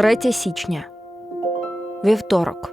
3 січня. Вівторок.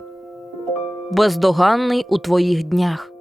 Бездоганний у твоїх днях.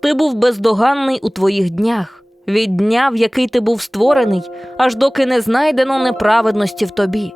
Ти був бездоганний у твоїх днях, від дня, в який ти був створений, аж доки не знайдено неправедності в тобі.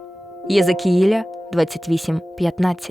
Єзекіїля 28.15.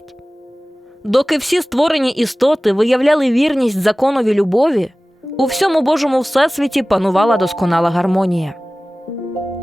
Доки всі створені істоти виявляли вірність законові любові, у всьому Божому всесвіті панувала досконала гармонія.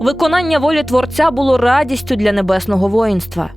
Виконання волі Творця було радістю для небесного воїнства.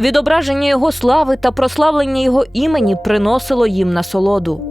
Відображення його слави та прославлення його імені приносило їм насолоду.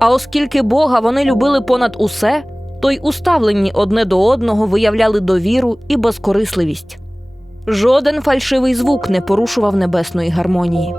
А оскільки Бога вони любили понад усе, то й уставлені одне до одного виявляли довіру і безкорисливість. Жоден фальшивий звук не порушував небесної гармонії.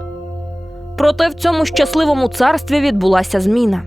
Проте в цьому щасливому царстві відбулася зміна.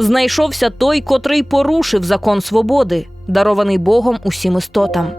Знайшовся той, котрий порушив закон свободи, дарований Богом усім істотам.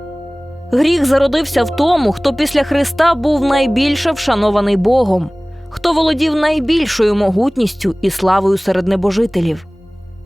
Гріх зародився в тому, хто після Христа був найбільше вшанований Богом, хто володів найбільшою могутністю і славою серед небожителів.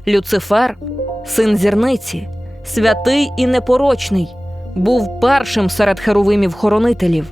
Люцифер, син зірниці, святий і непорочний, був першим серед херовимів-хоронителів.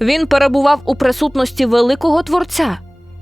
Він перебував у присутності великого Творця,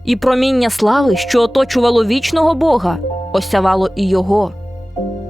і проміння слави, що оточувало вічного Бога, осявало і його.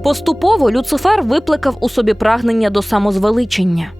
Поступово Люцифер викликав у собі прагнення до самозвеличення.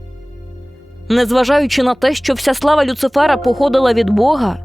Незважаючи на те, що вся слава Люцифера походила від Бога,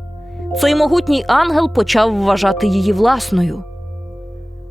цей могутній ангел почав вважати її власною.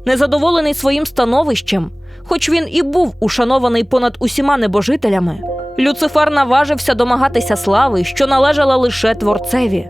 Незадоволений своїм становищем, хоч він і був ушанований понад усіма небожителями, Люцифер наважився домагатися слави, що належала лише творцеві.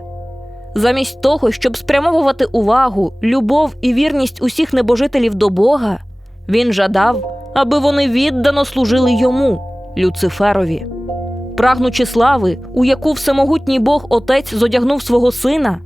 Замість того, щоб спрямовувати увагу, любов і вірність усіх небожителів до Бога, він жадав, аби вони віддано служили йому, Люциферові. Прагнучи слави, у яку всемогутній Бог Отець зодягнув свого сина,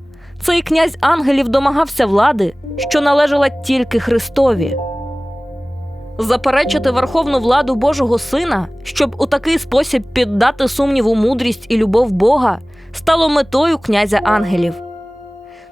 цей князь ангелів домагався влади, що належала тільки Христові. Заперечити верховну владу Божого Сина, щоб у такий спосіб піддати сумніву мудрість і любов Бога, стало метою князя ангелів.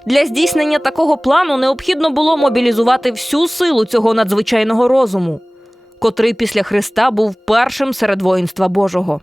Для здійснення такого плану необхідно було мобілізувати всю силу цього надзвичайного розуму, котрий після Христа був першим серед воїнства Божого.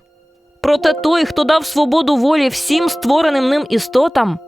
Проте той, хто дав свободу волі всім створеним ним істотам,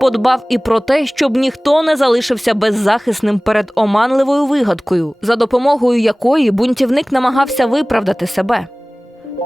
подбав і про те, щоб ніхто не залишився беззахисним перед оманливою вигадкою, за допомогою якої бунтівник намагався виправдати себе.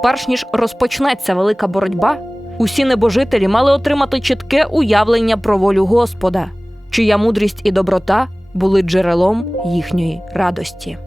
Перш ніж розпочнеться велика боротьба, усі небожителі мали отримати чітке уявлення про волю Господа, чия мудрість і доброта були джерелом їхньої радості.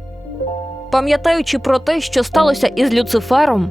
Пам'ятаючи про те, що сталося із Люцифером,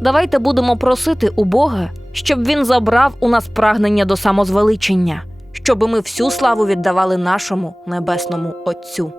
давайте будемо просити у Бога, щоб він забрав у нас прагнення до самозвеличення, щоб ми всю славу віддавали нашому небесному Отцю.